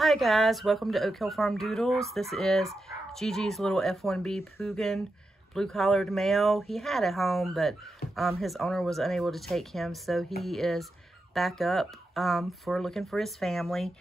Hi guys, welcome to Oak Hill Farm Doodles. This is Gigi's little F1B Pooghan blue-collared male. He had a home, but um, his owner was unable to take him, so he is back up um, for looking for his family.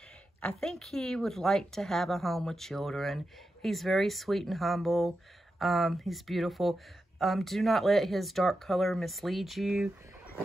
I think he would like to have a home with children. He's very sweet and humble. Um, he's beautiful. Um, do not let his dark color mislead you.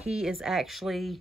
He is actually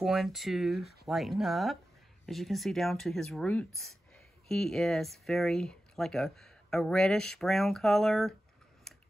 going to lighten up as you can see down to his roots. He is very like a, a reddish brown color,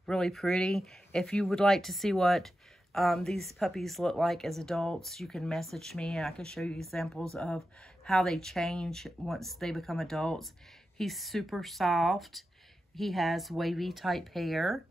really pretty. If you would like to see what um, these puppies look like as adults, you can message me and I can show you examples of how they change once they become adults. He's super soft. He has wavy type hair.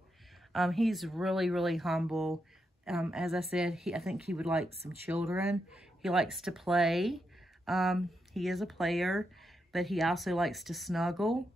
Um, he's really, really humble. Um, as I said, he, I think he would like some children. He likes to play. Um, he is a player, but he also likes to snuggle.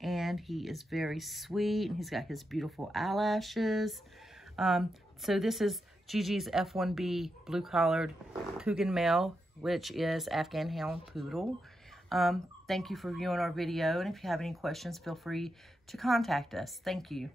And he is very sweet. And he's got his beautiful eyelashes. Um, so this is Gigi's F1B blue-collared Pooghan male, which is Afghan Hound Poodle. Um, thank you for viewing our video. And if you have any questions, feel free to contact us. Thank you.